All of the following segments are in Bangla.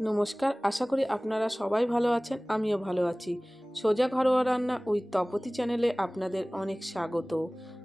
নমস্কার, আশা করি আপনারা সবাই ভালো আছেন, আমিও ভালো আছি। সোজা ঘরোয়া রান্না ওই তপতি চ্যানেলে আপনাদের অনেক স্বাগত।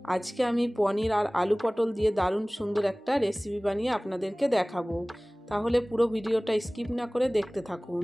আজকে আমি পনির আর আলু পটল দিয়ে দারুণ সুন্দর একটা রেসিপি বানিয়ে আপনাদেরকে দেখাবো। তাহলে পুরো ভিডিওটা স্কিপ না করে দেখতে থাকুন।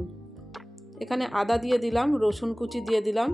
এখানে আদা দিয়ে দিলাম, রসুন কুচি দিয়ে দিলাম,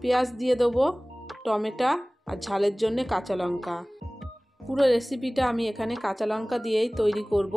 পেঁয়াজ দিয়ে দেবো, টমেটো আর ঝালের জন্যে কাঁচা লঙ্কা। পুরো রেসিপিটা আমি এখানে কাঁচা লঙ্কা দিয়েই তৈরি করব।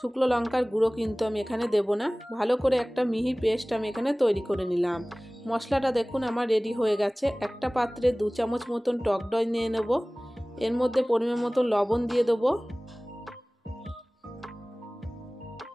শুকনো লঙ্কার গুঁড়ো কিন্তু আমি এখানে দেব না। ভালো করে একটা মিহি পেস্ট আমি এখানে তৈরি করে নিলাম। মশলাটা দেখুন আমার রেডি হয়ে গেছে। একটা পাত্রে দু চামচ মতন টক দই নিয়ে নেব। এর মধ্যে পরিমাণ মতো লবণ দিয়ে দেবো।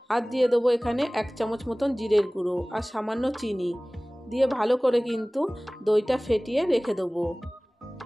আর দিয়ে দেবো এখানে এক চামচ মতন জিরের গুঁড়ো আর সামান্য চিনি। দিয়ে ভালো করে কিন্তু দইটা ফেটিয়ে রেখে দেবো।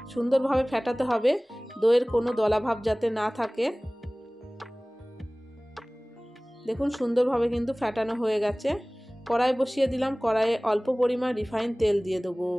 সুন্দরভাবে ফেটাতে হবে। দইয়ের কোনো দলাভাব যাতে না থাকে। দেখুন সুন্দরভাবে কিন্তু ফ্যাটানো হয়ে গেছে। কড়াই বসিয়ে দিলাম, কড়াইয়ে অল্প পরিমাণ রিফাইন তেল দিয়ে দেবো।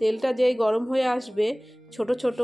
তেলটা যেই গরম হয়ে আসবে, ছোট ছোট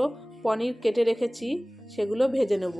পনির কেটে রেখেছি, সেগুলো ভেজে নেব।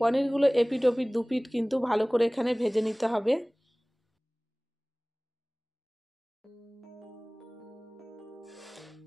পনিরগুলো এপিট ওপিট দুপিট কিন্তু ভালো করে এখানে ভেজে নিতে হবে।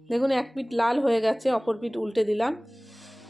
দেখুন এক পিঠ লাল হয়ে গেছে, অপর পিঠ উল্টে দিলাম।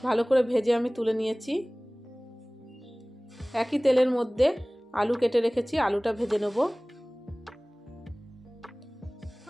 ভালো করে ভেজে আমি তুলে নিয়েছি। একই তেলের মধ্যে আলু কেটে রেখেছি, আলুটা ভেজে নেব।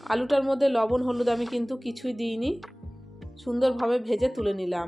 আলুটার মধ্যে লবণ, হলুদ আমি কিন্তু কিছুই দিইনি, সুন্দরভাবে ভেজে তুলে নিলাম।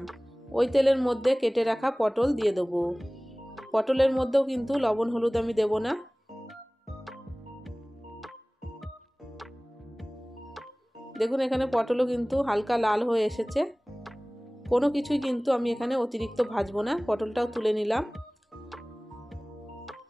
ওই তেলের মধ্যে কেটে রাখা পটল দিয়ে দেবো। পটলের মধ্যেও কিন্তু লবণ, হলুদ আমি দেব না। দেখুন, এখানে পটলও কিন্তু হালকা লাল হয়ে এসেছে। কোনো কিছুই কিন্তু আমি এখানে অতিরিক্ত ভাজবো না। পটলটাও তুলে নিলাম।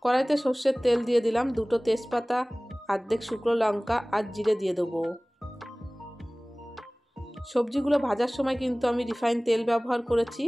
কড়াইতে সর্ষের তেল দিয়ে দিলাম দুটো তেজপাতা আর্ধেক শুকনো লঙ্কা আর জিরে দিয়ে দেবো। সবজিগুলো ভাজার সময় কিন্তু আমি রিফাইন তেল ব্যবহার করেছি।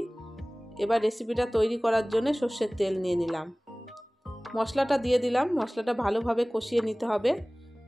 এবার রেসিপিটা তৈরি করার জন্য সর্ষের তেল নিয়ে নিলাম। মশলাটা দিয়ে দিলাম, মশলাটা ভালোভাবে কষিয়ে নিতে হবে।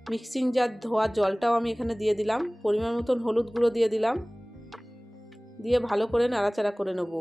মিক্সিং জার ধোয়া জলটাও আমি এখানে দিয়ে দিলাম, পরিমাণ মতন হলুদ গুঁড়ো দিয়ে দিলাম। দিয়ে ভালো করে নাড়াচাড়া করে নেব।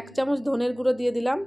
এক চামচ ধনের গুঁড়ো দিয়ে দিলাম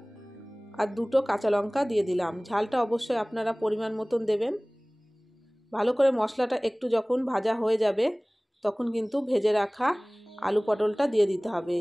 আর দুটো কাঁচা লঙ্কা দিয়ে দিলাম। ঝালটা অবশ্যই আপনারা পরিমাণ মতন দেবেন। ভালো করে মশলাটা একটু যখন ভাজা হয়ে যাবে, তখন কিন্তু ভেজে রাখা আলু পটলটা দিয়ে দিতে হবে।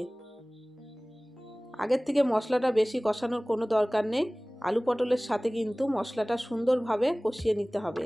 আগের থেকে মশলাটা বেশি কষানোর কোনো দরকার নেই। আলু পটলের সাথে কিন্তু মশলাটা সুন্দরভাবে কষিয়ে নিতে হবে,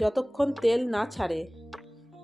যতক্ষণ তেল না ছাড়ে।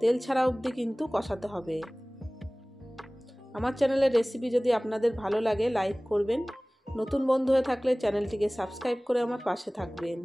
তেল ছাড়া অবধি কিন্তু কষাতে হবে। আমার চ্যানেলের রেসিপি যদি আপনাদের ভালো লাগে লাইক করবেন। নতুন বন্ধু হয়ে থাকলে চ্যানেলটিকে সাবস্ক্রাইব করে আমার পাশে থাকবেন।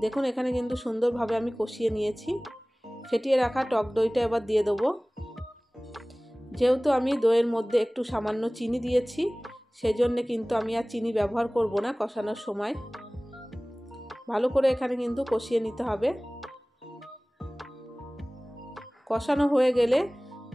দেখুন, এখানে কিন্তু সুন্দরভাবে আমি কষিয়ে নিয়েছি। ফেটিয়ে রাখা টক দইটা এবার দিয়ে দেবো। যেহেতু আমি দইয়ের মধ্যে একটু সামান্য চিনি দিয়েছি সেই জন্যে কিন্তু আমি আর চিনি ব্যবহার করব না কষানোর সময়। ভালো করে এখানে কিন্তু কষিয়ে নিতে হবে। কষানো হয়ে গেলে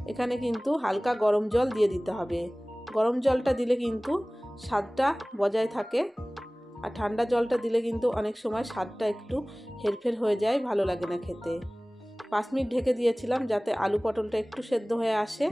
এখানে কিন্তু হালকা গরম জল দিয়ে দিতে হবে। গরম জলটা দিলে কিন্তু স্বাদটা বজায় থাকে। আর ঠান্ডা জলটা দিলে কিন্তু অনেক সময় স্বাদটা একটু হেরফের হয়ে যায়, ভালো লাগে না খেতে। পাঁচ মিনিট ঢেকে দিয়েছিলাম যাতে আলু পটলটা একটু সেদ্ধ হয়ে আসে।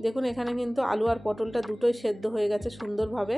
দেখুন, এখানে কিন্তু আলু আর পটলটা দুটোই সেদ্ধ হয়ে গেছে সুন্দরভাবে।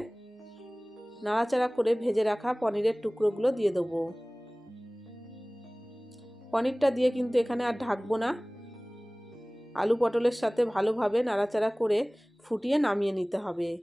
নাড়াচাড়া করে ভেজে রাখা পনিরের টুকরোগুলো দিয়ে দেবো। পনিরটা দিয়ে কিন্তু এখানে আর ঢাকবো না। আলু পটলের সাথে ভালোভাবে নাড়াচাড়া করে ফুটিয়ে নামিয়ে নিতে হবে।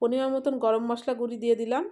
পরিমাণ মতন গরম মশলা গুঁড়ি দিয়ে দিলাম।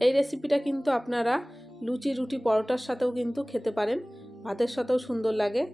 এই রেসিপিটা কিন্তু আপনারা লুচি, রুটি, পরোটার সাথেও কিন্তু খেতে পারেন। ভাতের সাথেও সুন্দর লাগে।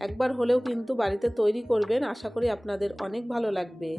একবার হলেও কিন্তু বাড়িতে তৈরি করবেন, আশা করি আপনাদের অনেক ভালো লাগবে।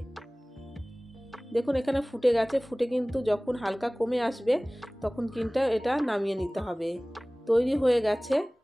দেখুন, এখানে ফুটে গেছে। ফুটে কিন্তু যখন হালকা কমে আসবে, তখন কিন্তু এটা নামিয়ে নিতে হবে। তৈরি হয়ে গেছে।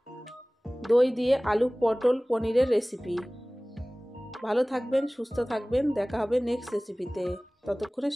দই দিয়ে আলু, পটল, পনিরের রেসিপি ভালো থাকবেন, সুস্থ থাকবেন, দেখা হবে নেক্সট রেসিপিতে ততক্ষণে